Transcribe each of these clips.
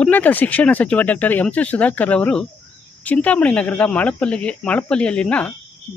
ಉನ್ನತ ಶಿಕ್ಷಣ ಸಚಿವ ಡಾಕ್ಟರ್ ಎಂ ಸಿ ಸುಧಾಕರ್ ಅವರು ಚಿಂತಾಮಣಿ ನಗರದ ಮಾಳಪಲ್ಲಿಗೆ ಮಾಳಪಲ್ಲಿಯಲ್ಲಿನ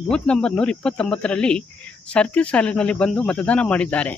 ಬೂತ್ ನಂಬರ್ ನೂರ ಇಪ್ಪತ್ತೊಂಬತ್ತರಲ್ಲಿ ಸರ್ತಿ ಸಾಲಿನಲ್ಲಿ ಬಂದು ಮತದಾನ ಮಾಡಿದ್ದಾರೆ.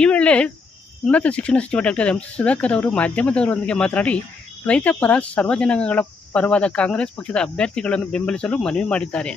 ಈ ವೇಳೆ ಉನ್ನತ ಶಿಕ್ಷಣ ಸಚಿವ ಡಾಕ್ಟರ್ ಎಂ ಸಿ ಸುಧಾಕರ್ ಅವರು ಮಾಧ್ಯಮದವರೊಂದಿಗೆ ಮಾತನಾಡಿ, ರೈತ ಪರ ಸರ್ವಜನಾಂಗಗಳ ಪರವಾದ ಕಾಂಗ್ರೆಸ್ ಪಕ್ಷದ ಅಭ್ಯರ್ಥಿಗಳನ್ನು ಬೆಂಬಲಿಸಲು ಮನವಿ ಮಾಡಿದ್ದಾರೆ.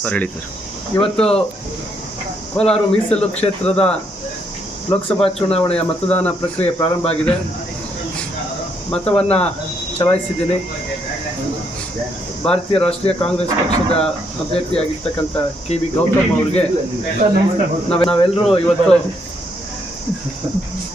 ಸರ್ ಹೇಳಿ ಇವತ್ತು ಕೋಲಾರ ಮೀಸಲು ಕ್ಷೇತ್ರದ ಲೋಕಸಭಾ ಚುನಾವಣೆಯ ಮತದಾನ ಪ್ರಕ್ರಿಯೆ ಪ್ರಾರಂಭ ಆಗಿದೆ. ಮತವನ್ನು ಚಲಾಯಿಸಿದ್ದೀನಿ. ಭಾರತೀಯ ರಾಷ್ಟ್ರೀಯ ಕಾಂಗ್ರೆಸ್ ಪಕ್ಷದ ಅಭ್ಯರ್ಥಿಯಾಗಿರ್ತಕ್ಕಂಥ ಕೆ ವಿ ಗೌತಮ್ ಅವರಿಗೆ ನಾವ್ ನಾವೆಲ್ಲರೂ ಇವತ್ತು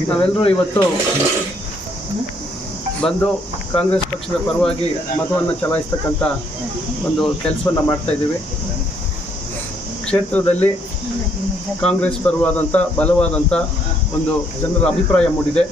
ನಾವೆಲ್ಲರೂ ಇವತ್ತು ಬಂದು ಕಾಂಗ್ರೆಸ್ ಪಕ್ಷದ ಪರವಾಗಿ ಮತವನ್ನು ಚಲಾಯಿಸ್ತಕ್ಕಂಥ ಒಂದು ಕೆಲಸವನ್ನು ಮಾಡ್ತಾ ಇದ್ದೀವಿ. ಕ್ಷೇತ್ರದಲ್ಲಿ ಕಾಂಗ್ರೆಸ್ ಪರವಾದಂಥ ಬಲವಾದಂಥ ಒಂದು ಜನರ ಅಭಿಪ್ರಾಯ ಮೂಡಿದೆ.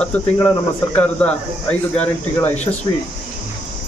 ಹತ್ತು ತಿಂಗಳ ನಮ್ಮ ಸರ್ಕಾರದ ಐದು ಗ್ಯಾರಂಟಿಗಳ ಯಶಸ್ವಿ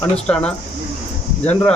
ಅನುಷ್ಠಾನ, ಜನರ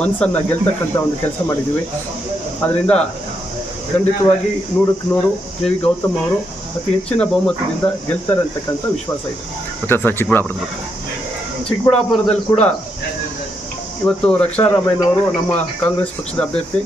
ಮನಸ್ಸನ್ನು ಗೆಲ್ತಕ್ಕಂಥ ಒಂದು ಕೆಲಸ ಮಾಡಿದ್ದೀವಿ. ಅದರಿಂದ ಖಂಡಿತವಾಗಿ ನೂರಕ್ಕೆ ನೂರು ಕೆ ವಿ ಗೌತಮ್ ಅವರು ಅತಿ ಹೆಚ್ಚಿನ ಬಹುಮತದಿಂದ ಗೆಲ್ತಾರೆ ಅಂತಕ್ಕಂಥ ವಿಶ್ವಾಸ ಇದೆ. ಮತ್ತೆ ಸರ್ ಚಿಕ್ಕಬಳ್ಳಾಪುರದ ಚಿಕ್ಕಬಳ್ಳಾಪುರದಲ್ಲಿ ಕೂಡ ಇವತ್ತು ರಕ್ಷಾರಾಮಯ್ಯನವರು ನಮ್ಮ ಕಾಂಗ್ರೆಸ್ ಪಕ್ಷದ ಅಭ್ಯರ್ಥಿ.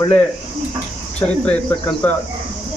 ಒಳ್ಳೆ ಚರಿತ್ರೆ ಇರ್ತಕ್ಕಂಥ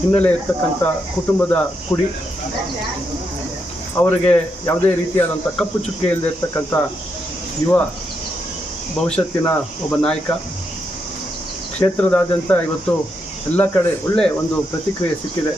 ಹಿನ್ನೆಲೆ ಇರ್ತಕ್ಕಂಥ ಕುಟುಂಬದ ಕುಡಿ. ಅವರಿಗೆ ಯಾವುದೇ ರೀತಿಯಾದಂಥ ಕಪ್ಪು ಚುಕ್ಕೆ ಇಲ್ಲದೆ ಇರ್ತಕ್ಕಂಥ ಯುವ ಭವಿಷ್ಯತ್ತಿನ ಒಬ್ಬ ನಾಯಕ. ಕ್ಷೇತ್ರದಾದ್ಯಂತ ಇವತ್ತು ಎಲ್ಲ ಕಡೆ ಒಳ್ಳೆ ಒಂದು ಪ್ರತಿಕ್ರಿಯೆ ಸಿಕ್ಕಿದೆ.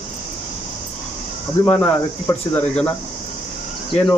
ಅಭಿಮಾನ ವ್ಯಕ್ತಪಡಿಸಿದ್ದಾರೆ ಜನ. ಏನು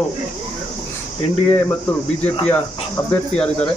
ಎನ್ ಡಿ ಎ ಮತ್ತು ಬಿ ಜೆ ಪಿಯ ಅಭ್ಯರ್ಥಿ ಯಾರಿದ್ದಾರೆ?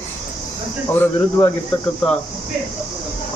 ಅವರ ವಿರುದ್ಧವಾಗಿರ್ತಕ್ಕಂಥ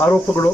ಆರೋಪಗಳು,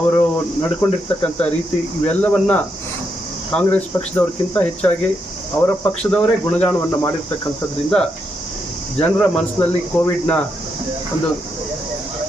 ಅವರು ನಡ್ಕೊಂಡಿರ್ತಕ್ಕಂಥ ರೀತಿ, ಇವೆಲ್ಲವನ್ನ ಕಾಂಗ್ರೆಸ್ ಪಕ್ಷದವ್ರಿಗಿಂತ ಹೆಚ್ಚಾಗಿ ಅವರ ಪಕ್ಷದವರೇ ಗುಣಗಾನವನ್ನು ಮಾಡಿರ್ತಕ್ಕಂಥದ್ರಿಂದ ಜನರ ಮನಸ್ಸಿನಲ್ಲಿ ಕೋವಿಡ್ನ ಒಂದು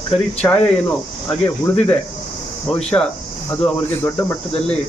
ಕರಿ ಛಾಯೆ ಏನು ಹಾಗೆ ಉಳಿದಿದೆ. ಬಹುಶಃ ಅದು ಅವರಿಗೆ ದೊಡ್ಡ ಮಟ್ಟದಲ್ಲಿ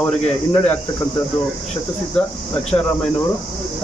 ಅವರಿಗೆ ಹಿನ್ನಡೆ ಆಗ್ತಕ್ಕಂಥದ್ದು ಶತಸಿದ್ಧ ರಕ್ಷಾರಾಮಯ್ಯನವರು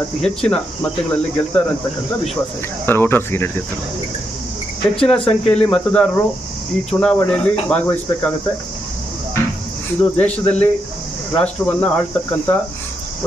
ಅತಿ ಹೆಚ್ಚಿನ ಮತಗಳಲ್ಲಿ ಗೆಲ್ತಾರೆ ಅಂತಕ್ಕಂಥ ವಿಶ್ವಾಸ ಇದೆ. ಸರ್ ವೋಟರ್ಸ್ಗೆ ಏನು ಹೇಳ್ತೀವಿ ಸರ್? ಹೆಚ್ಚಿನ ಸಂಖ್ಯೆಯಲ್ಲಿ ಮತದಾರರು ಈ ಚುನಾವಣೆಯಲ್ಲಿ ಭಾಗವಹಿಸಬೇಕಾಗುತ್ತೆ. ಇದು ದೇಶದಲ್ಲಿ ರಾಷ್ಟ್ರವನ್ನು ಆಳ್ತಕ್ಕಂಥ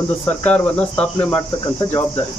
ಒಂದು ಸರ್ಕಾರವನ್ನು ಸ್ಥಾಪನೆ ಮಾಡ್ತಕ್ಕಂಥ ಜವಾಬ್ದಾರಿ.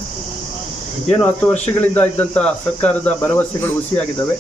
ಏನು ಹತ್ತು ವರ್ಷಗಳಿಂದ ಇದ್ದಂಥ ಸರ್ಕಾರದ ಭರವಸೆಗಳು ಹುಸಿಯಾಗಿದ್ದಾವೆ.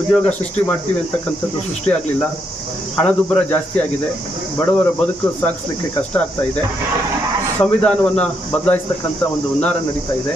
ಉದ್ಯೋಗ ಸೃಷ್ಟಿ ಮಾಡ್ತೀವಿ ಅಂತಕ್ಕಂಥದ್ದು ಸೃಷ್ಟಿ ಆಗಲಿಲ್ಲ. ಹಣದುಬ್ಬರ ಜಾಸ್ತಿ ಆಗಿದೆ. ಬಡವರ ಬದುಕು ಸಾಗಿಸ್ಲಿಕ್ಕೆ ಕಷ್ಟ ಆಗ್ತಾ ಇದೆ. ಸಂವಿಧಾನವನ್ನು ಬದಲಾಯಿಸ್ತಕ್ಕಂಥ ಒಂದು ಹುನ್ನಾರ ನಡೀತಾ ಇದೆ.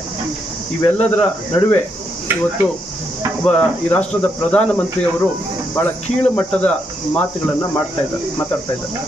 ಇವೆಲ್ಲದರ ನಡುವೆ ಇವತ್ತು ಒಬ್ಬ ಈ ರಾಷ್ಟ್ರದ ಪ್ರಧಾನಮಂತ್ರಿಯವರು ಭಾಳ ಕೀಳು ಮಟ್ಟದ ಮಾತುಗಳನ್ನು ಮಾಡ್ತಾ ಇದ್ದಾರೆ, ಮಾತಾಡ್ತಾ ಇದ್ದಾರೆ.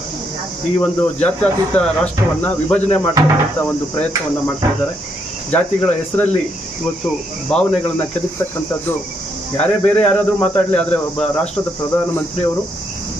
ಈ ಒಂದು ಜಾತ್ಯಾತೀತ ರಾಷ್ಟ್ರವನ್ನು ವಿಭಜನೆ ಮಾಡ್ತಕ್ಕಂಥ ಒಂದು ಪ್ರಯತ್ನವನ್ನು ಮಾಡ್ತಾ ಇದ್ದಾರೆ. ಜಾತಿಗಳ ಹೆಸರಲ್ಲಿ ಇವತ್ತು ಭಾವನೆಗಳನ್ನು ಕೆದಕ್ತಕ್ಕಂಥದ್ದು ಯಾರೇ ಬೇರೆ ಯಾರಾದರೂ ಮಾತಾಡಲಿ, ಆದರೆ ಒಬ್ಬ ರಾಷ್ಟ್ರದ ಪ್ರಧಾನಮಂತ್ರಿಯವರು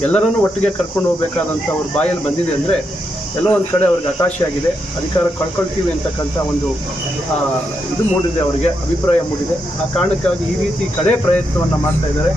ಎಲ್ಲರನ್ನೂ ಒಟ್ಟಿಗೆ ಕರ್ಕೊಂಡು ಹೋಗಬೇಕಾದಂಥ ಅವ್ರ ಬಾಯಲ್ಲಿ ಬಂದಿದೆ ಅಂದರೆ ಎಲ್ಲೋ ಒಂದು ಕಡೆ ಅವ್ರಿಗೆ ಹತಾಶೆ ಆಗಿದೆ, ಅಧಿಕಾರ ಕಳ್ಕೊಳ್ತೀವಿ ಅಂತಕ್ಕಂಥ ಒಂದು ಇದು ಮೂಡಿದೆ ಅವರಿಗೆ, ಅಭಿಪ್ರಾಯ ಮೂಡಿದೆ. ಆ ಕಾರಣಕ್ಕಾಗಿ ಈ ರೀತಿ ಕಡೆ ಪ್ರಯತ್ನವನ್ನು ಮಾಡ್ತಾ ಇದ್ದಾರೆ.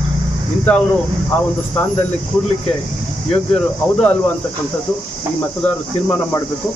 ಇಂಥವರು ಆ ಒಂದು ಸ್ಥಾನದಲ್ಲಿ ಕೂರಲಿಕ್ಕೆ ಯೋಗ್ಯರು ಹೌದಾ ಅಲ್ವಾ ಅಂತಕ್ಕಂಥದ್ದು ಈ ಮತದಾರರು ತೀರ್ಮಾನ ಮಾಡಬೇಕು.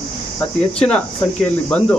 ಅತಿ ಹೆಚ್ಚಿನ ಸಂಖ್ಯೆಯಲ್ಲಿ ಬಂದು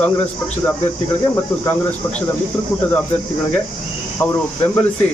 ಕಾಂಗ್ರೆಸ್ ಪಕ್ಷದ ಅಭ್ಯರ್ಥಿಗಳಿಗೆ ಮತ್ತು ಕಾಂಗ್ರೆಸ್ ಪಕ್ಷದ ಮಿತ್ರಕೂಟದ ಅಭ್ಯರ್ಥಿಗಳಿಗೆ ಅವರು ಬೆಂಬಲಿಸಿ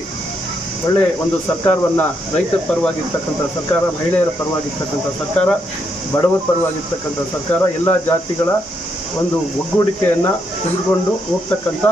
ಒಳ್ಳೆಯ ಒಂದು ಸರ್ಕಾರವನ್ನು ರೈತರ ಪರವಾಗಿರ್ತಕ್ಕಂಥ ಸರ್ಕಾರ, ಮಹಿಳೆಯರ ಪರವಾಗಿರ್ತಕ್ಕಂಥ ಸರ್ಕಾರ, ಬಡವರ ಪರವಾಗಿರ್ತಕ್ಕಂಥ ಸರ್ಕಾರ, ಎಲ್ಲ ಜಾತಿಗಳ ಒಂದು ಒಗ್ಗೂಡಿಕೆಯನ್ನು ತೆಗೆದುಕೊಂಡು ಹೋಗ್ತಕ್ಕಂಥ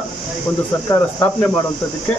ಒಂದು ಸರ್ಕಾರ ಸ್ಥಾಪನೆ ಮಾಡುವಂಥದಕ್ಕೆ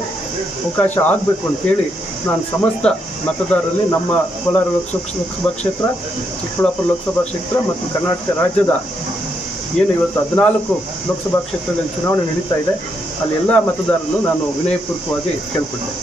ಅವಕಾಶ ಆಗಬೇಕು ಅಂತೇಳಿ ನಾನು ಸಮಸ್ತ ಮತದಾರರಲ್ಲಿ ನಮ್ಮ ಕೋಲಾರ ಲೋಕಸಭಾ ಕ್ಷೇತ್ರ, ಚಿಕ್ಕಬಳ್ಳಾಪುರ ಲೋಕಸಭಾ ಕ್ಷೇತ್ರ ಮತ್ತು ಕರ್ನಾಟಕ ರಾಜ್ಯದ ಏನು ಇವತ್ತು ಹದಿನಾಲ್ಕು ಲೋಕಸಭಾ ಕ್ಷೇತ್ರದಲ್ಲಿ ಚುನಾವಣೆ ನಡೀತಾ ಇದೆ. ಅಲ್ಲಿ ಎಲ್ಲ ಮತದಾರರನ್ನು ನಾನು ವಿನಯಪೂರ್ವಕವಾಗಿ ಕೇಳ್ಕೊಳ್ತೇನೆ.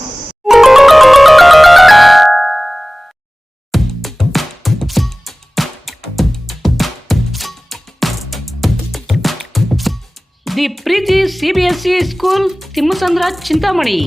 The Preethi C B S E school Thimmasandra Chintamani.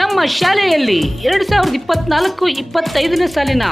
ನಮ್ಮ ಶಾಲೆಯಲ್ಲಿ ಎರಡು ಸಾವಿರದ ಇಪ್ಪತ್ನಾಲ್ಕು ಇಪ್ಪತ್ತೈದನೇ ಸಾಲಿನ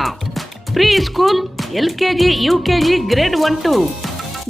pre school L K G, U K G, grade one to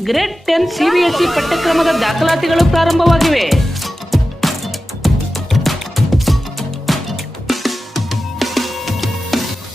grade ten CBSE ಪಠ್ಯಕ್ರಮದ ದಾಖಲಾತಿಗಳು ಪ್ರಾರಂಭವಾಗಿವೆ.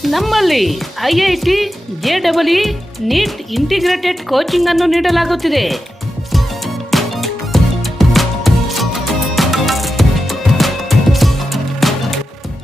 ನಮ್ಮಲ್ಲಿ ಐಐಟಿ ಜೆಡಬ್ಲ್ಇ ನೀಟ್ ಇಂಟಿಗ್ರೇಟೆಡ್ ಕೋಚಿಂಗ್ ಅನ್ನು ನೀಡಲಾಗುತ್ತಿದೆ.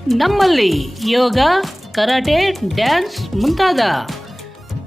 ನಮ್ಮಲ್ಲಿ ಯೋಗ, ಕರಾಟೆ, ಡ್ಯಾನ್ಸ್ ಮುಂತಾದ.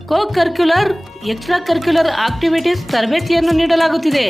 ಕೋ ಕರ್ಕ್ಯುಲರ್ ಎಕ್ಸ್ಟ್ರಾ ಕರ್ಕ್ಯುಲರ್ ಆಕ್ಟಿವಿಟೀಸ್ ತರಬೇತಿಯನ್ನು ನೀಡಲಾಗುತ್ತಿದೆ.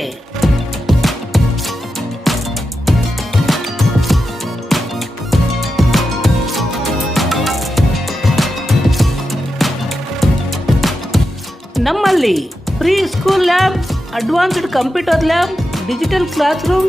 ನಮ್ಮಲ್ಲಿ pre school lab, advanced computer lab, digital class room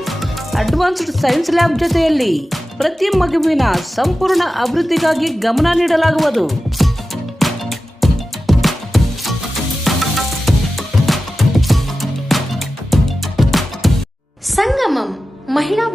advanced science lab ಜೊತೆಯಲ್ಲಿ ಪ್ರತಿ ಮಗುವಿನ ಸಂಪೂರ್ಣ ಅಭಿವೃದ್ಧಿಗಾಗಿ ಗಮನ ನೀಡಲಾಗುವುದು.